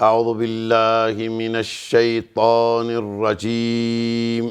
أعوذ بالله من الشيطان الرجيم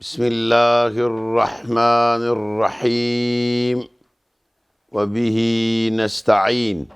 بسم الله الرحمن الرحيم وبه نستعين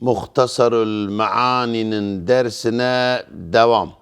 Muhtasarul Maani'nin dersine devam.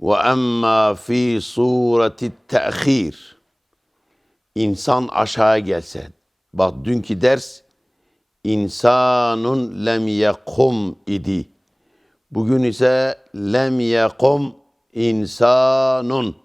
Ve emma fi sureti te'khir. İnsan aşağı gelse. Bak dünkü ders insanun lem yekum idi. Bugün ise lem yekum insanun.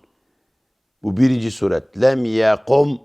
Bu birinci suret. Lem yekum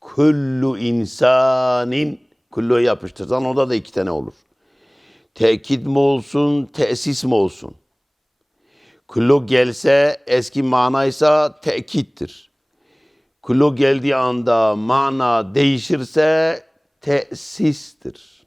kullu insanin kulluğa yapıştırsan orada da iki tane olur. Tekit mi olsun, tesis mi olsun? Kullu gelse eski manaysa tekittir. Kullu geldiği anda mana değişirse tesistir.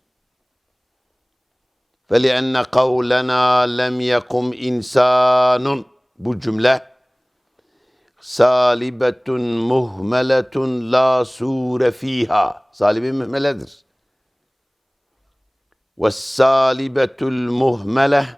فَلِأَنَّ قَوْلَنَا لَمْ يَقُمْ insanun Bu cümle salibetun muhmeletun la sure fiha. Salibi mühmeledir. والسالبة المهملة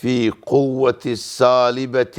في قوة السالبة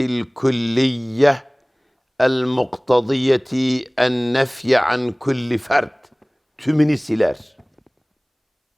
el-muktadiyeti en nefye an kulli fert. Tümünü siler.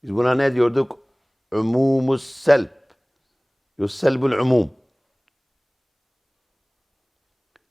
Biz buna ne diyorduk? Umumus selb. Yusselbul umum.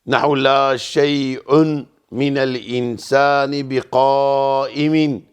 Nahu la şey'un minel insani bi kaimin.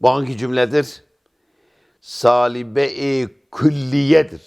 Bu hangi cümledir? Salibe-i külliyedir.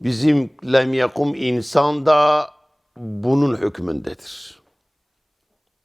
Bizim lem yakum insanda bunun hükmündedir.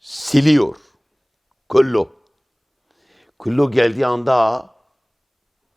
Siliyor. Kullu. Kullu geldiği anda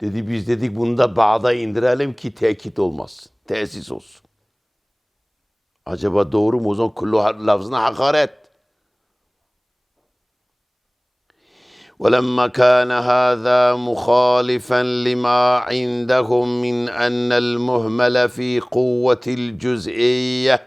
dedi biz dedik bunu da bağda indirelim ki tekit olmasın. Tesis olsun. Acaba doğru mu o zaman kullu lafzına hakaret. ولما كان هذا مخالفا لما عندهم من أن المهمل في قوة الجزئية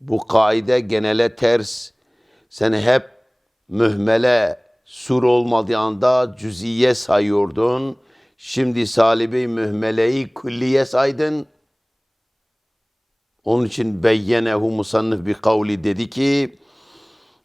bu kaide genele ters. Sen hep mühmele sur olmadığı anda cüziye sayıyordun. Şimdi salibi mühmeleyi külliye saydın. Onun için beyyenehu musannif bir kavli dedi ki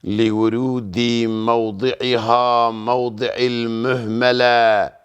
لورود موضعها موضع المهملة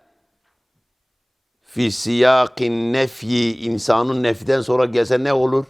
fi siyakin nefyi insanın nefiden sonra gelse ne olur?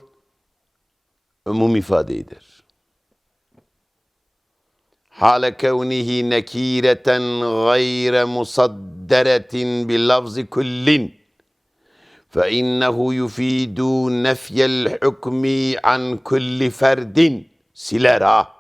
umum ifadeydir. Hale kevnihi nekireten gayre musadderetin bi lafzi kullin fe innehu yufidu nefyel hükmi an kulli ferdin siler ha.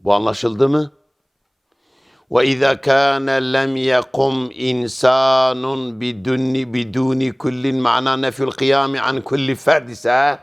Bu anlaşıldı mı? Ve izâ kâne lem yekum insanun biduni biduni kullin ma'na nefyül kıyami an kulli ferd ise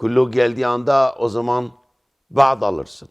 kullu geldiği anda o zaman ba'd alırsın.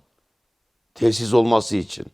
Tesis olması için.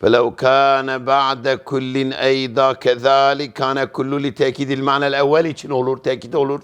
فلو كان بعد كل أيضا كذلك كان كل لتأكيد المعنى الأول için olur, tekit olur.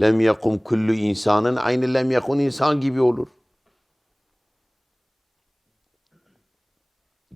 Lem yakum kullu insanın aynı lem yakun insan gibi olur.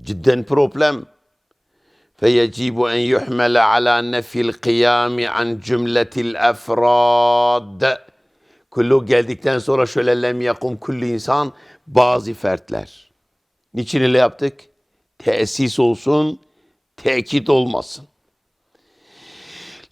جدا problem فيجب أن يحمل على نفي القيام عن جملة الأفراد kullu geldikten sonra şöyle lem yakum kullu insan bazı fertler. Niçin öyle yaptık? Tesis olsun, tekit olmasın.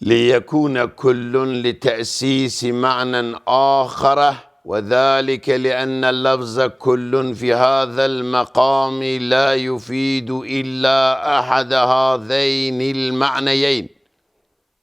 ليكون كل لتأسيس معنى آخره وذلك لأن اللفظ كل في هذا المقام لا يفيد إلا أحد هذين المعنيين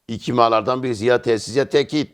İki manalardan birisi ya tesis ya tekit.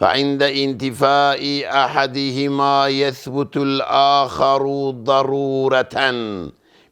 فعند انتفاء أحدهما يثبت الآخر ضرورة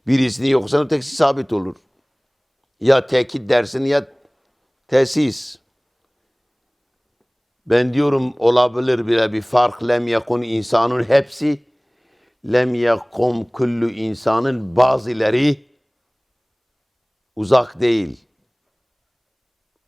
Birisini yoksa ötekisi sabit olur. Ya tekit dersin ya tesis. Ben diyorum olabilir bile bir fark lem yakun insanın hepsi lem yakum kullu insanın bazıları uzak değil.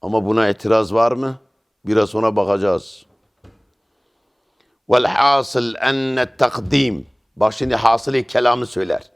Ama buna itiraz var mı? Biraz sonra bakacağız. Velhasıl enne takdim. Bak şimdi hasılı kelamı söyler.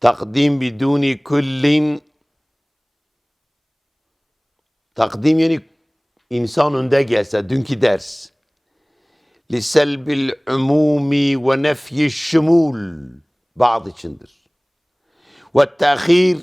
Takdim biduni kullin takdim yani insan önde gelse dünkü ders. Liselbil umumi ve nefyi şumul bazı içindir. Ve tehir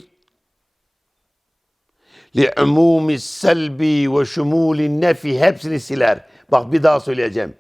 li umumi selbi ve şumuli nefi hepsini siler. Bak bir daha söyleyeceğim.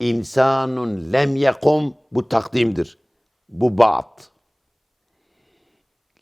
İnsanun lem yekum bu takdimdir. Bu ba'd.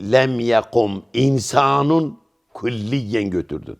Lem yekum insanun külliyen götürdün.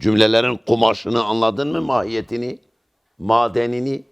Cümlelerin kumaşını anladın mı mahiyetini, madenini?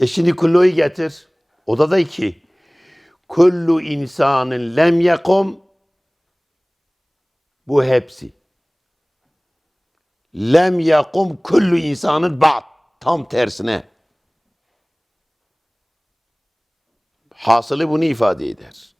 E şimdi kulluyu getir. O da da iki. Kullu insanın lem yekum bu hepsi. Lem yakum kullu insanın ba'd. Tam tersine. Hasılı bunu ifade eder.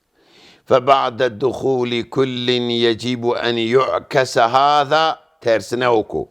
فبعد الدخول كل يجب أن يعكس هذا tersine oku.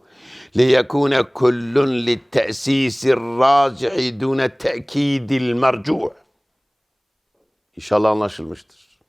ليكون كل للتأسيس الراجح دون التأكيد المرجوح. İnşallah anlaşılmıştır.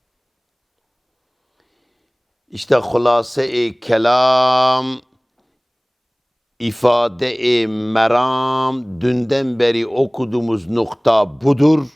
İşte hulase-i kelam ifade-i meram dünden beri okuduğumuz nokta budur.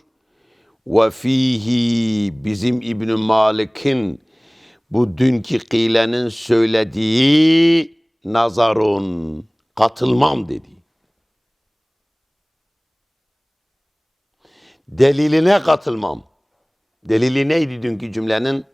Ve fihi bizim İbn Malik'in bu dünkü kılenin söylediği nazarun katılmam dedi. Deliline katılmam. Delili neydi dünkü cümlenin?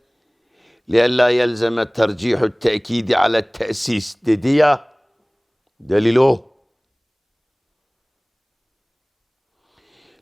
لِأَلَّا يَلْزَمَ تَرْجِيحُ التَّأْكِيدِ عَلَى التَّأْسِيسِ dedi ya. Delil o.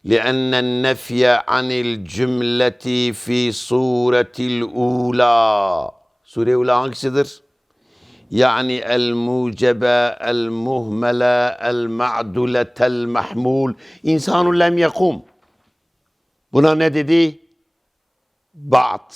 لأن النفي عن الجملة في صورة الأولى. سورة الأولى صدر يعني الموجبة المهملة المعدلة المحمول. إنسان لم يقوم. بنا ندي بعض.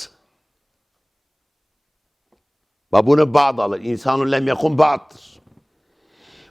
بابون بعض. إنسان لم يقوم بعض.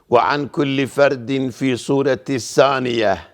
وعن كل فرد في صورة الثانية.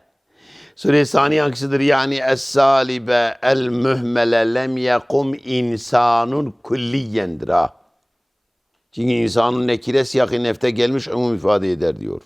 Sure-i saniye hangisidir? Yani es-salibe, el-mühmele, lem yekum insanun kulliyendir ha. Çünkü insanın nekire siyakı nefte gelmiş umum ifade eder diyor.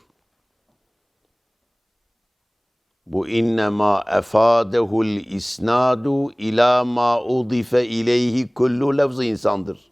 Bu innema efadehul isnadu ila ma udife ileyhi kullu lafzı insandır.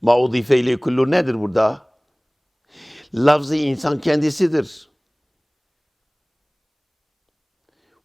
Ma udife ileyhi kullu nedir burada? Lafzı insan kendisidir.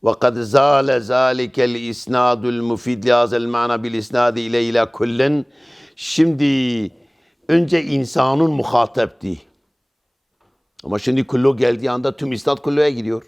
وقد زال ذلك الإسناد المفيد لهذا المعنى بالإسناد إلى إلى كل Şimdi önce insanın muhatapti. Ama şimdi kullu geldiği anda tüm isnad kulluya gidiyor.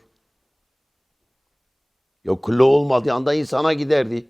Ya kullu olmadığı anda insana giderdi.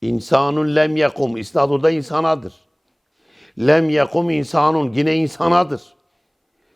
İnsanun lem yekum. İsnad orada insanadır. Lem yekum insanun. Yine insanadır.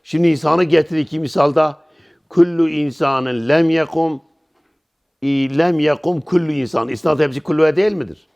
Şimdi insanı getir iki misalda. Kullu insanın lem yekum. İ lem yekum kullu insan. İsnad hepsi kulluya değil midir?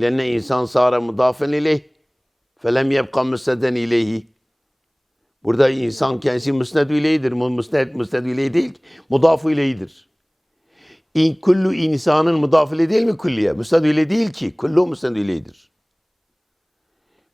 Lenne insan sare mudafen ileyh. Felem yebka müsneden ileyhi. Burada insan kendisi müsned ileyhidir. Müsned, müsned ileyhi değil ki. Mudafu ileyhidir. İn kullu insanın mudaf ile değil mi kulliye? Müsned ile değil ki. Kullu müsned ileyhidir.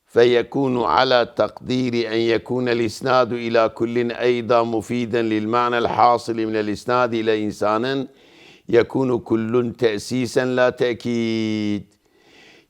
فيكون على تقدير أن يكون الإسناد إلى كل أيضا مفيدا للمعنى الحاصل من الإسناد إلى إنسان يكون كل تأسيسا لا تأكيد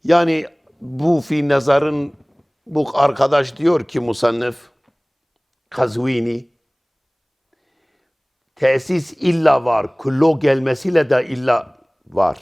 Yani bu fi nazarın bu arkadaş diyor ki musannif Kazvini tesis illa var. Kullo gelmesiyle de illa var.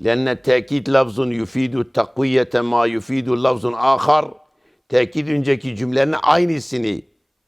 لأن التأكيد لفظ يفيد تقوية ما يفيد لفظ آخر تأكيد önceki cümlenin aynısını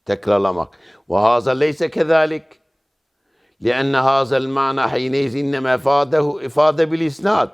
tekrarlamak. وهذا ليس كذلك لأن هذا المعنى حينئذ إنما إفاده إفادة بالإسناد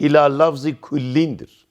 إلى لفظ كلindir.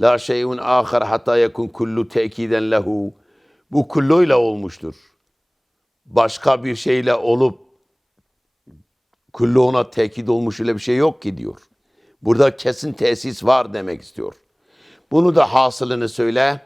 La şeyun ahar hatta yakun kullu tekiden lehu. Bu kulluyla olmuştur. Başka bir şeyle olup kullu ona tekid olmuş öyle bir şey yok ki diyor. Burada kesin tesis var demek istiyor. Bunu da hasılını söyle.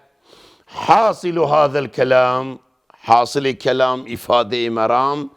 Hasilu hadel kelam, hasılı kelam ifade-i meram,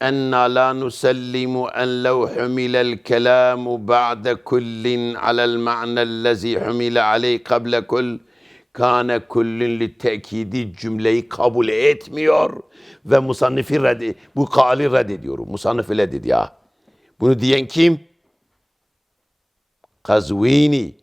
enna la nusellimu en lev humilel kelamu ba'de kullin alel ma'nellezi humile aleyh kable kull, kâne kullin li tekidi cümleyi kabul etmiyor ve musannifi reddi, bu kali reddediyor. Musannifi reddediyor. ya. Bunu diyen kim? Kazvini.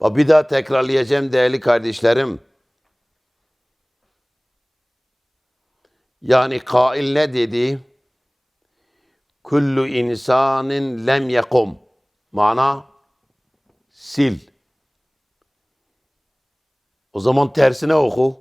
Bir daha tekrarlayacağım değerli kardeşlerim. Yani kail ne dedi? Kullu insanin lem yakum. Mana sil. O zaman tersine oku.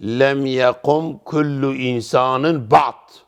Lem yakum kullu insanın bat.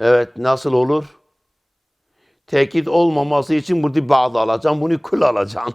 Evet nasıl olur? Tekit olmaması için burada bağlı alacağım. Bunu kul alacağım.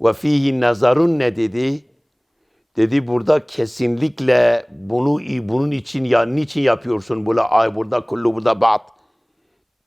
Ve fihi nazarun ne dedi? Dedi burada kesinlikle bunu bunun için ya niçin yapıyorsun böyle ay burada kullu burada bat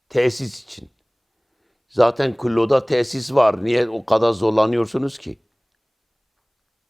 tesis için. Zaten kulluda tesis var. Niye o kadar zorlanıyorsunuz ki?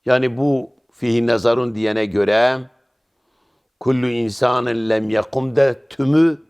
Yani bu fihi nazarun diyene göre kullu insanın lem yakum da tümü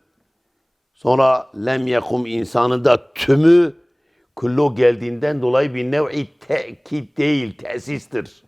sonra lem yakum insanın da tümü kullu geldiğinden dolayı bir nev'i tekit değil, tesistir.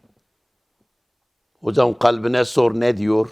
Hocam kalbine sor ne diyor?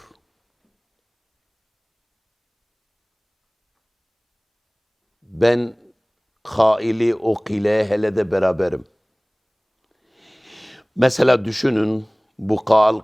Ben kaili o ile hele de beraberim. Mesela düşünün bu kal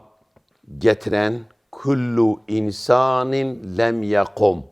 getiren kullu insanin lem yakum.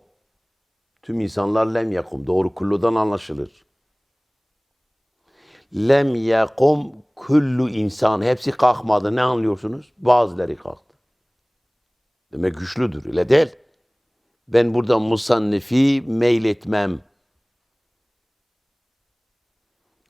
Tüm insanlar lem yakum. Doğru kulludan anlaşılır. Lem yakum kullu insan. Hepsi kalkmadı. Ne anlıyorsunuz? Bazıları kalktı. Demek güçlüdür. Öyle değil. Ben burada musannifi meyletmem.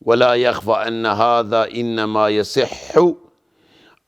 Ve la yahfa enne hâzâ innemâ yasihhu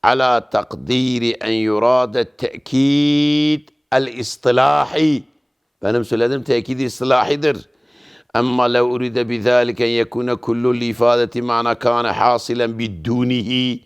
على تقدير أن يراد التأكيد الاصطلاحي benim söylediğim tekid istilahidir. Ama lev uride bizalike en yekune kullu li ifadeti ma'na kana hasilen bidunihi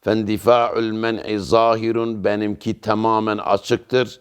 fendifa'ul men'i zahirun benimki tamamen açıktır.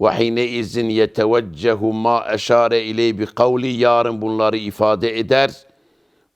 Ve hine izin yeteveccehu ma eşare iley bi kavli yarın bunları ifade eder.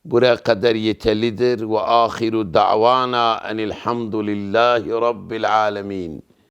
Buraya kadar yeterlidir. Ve ahiru da'vana enilhamdülillahi rabbil alemin.